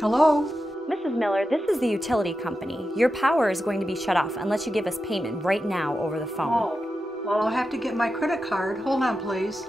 Hello? Mrs. Miller, this is the utility company. Your power is going to be shut off unless you give us payment right now over the phone. Oh, well, I'll have to get my credit card. Hold on, please.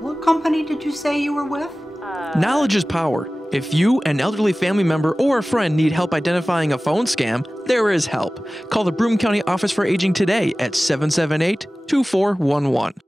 What company did you say you were with? Uh, Knowledge is power. If you, an elderly family member, or a friend need help identifying a phone scam, there is help. Call the Broome County Office for Aging today at 778 2411.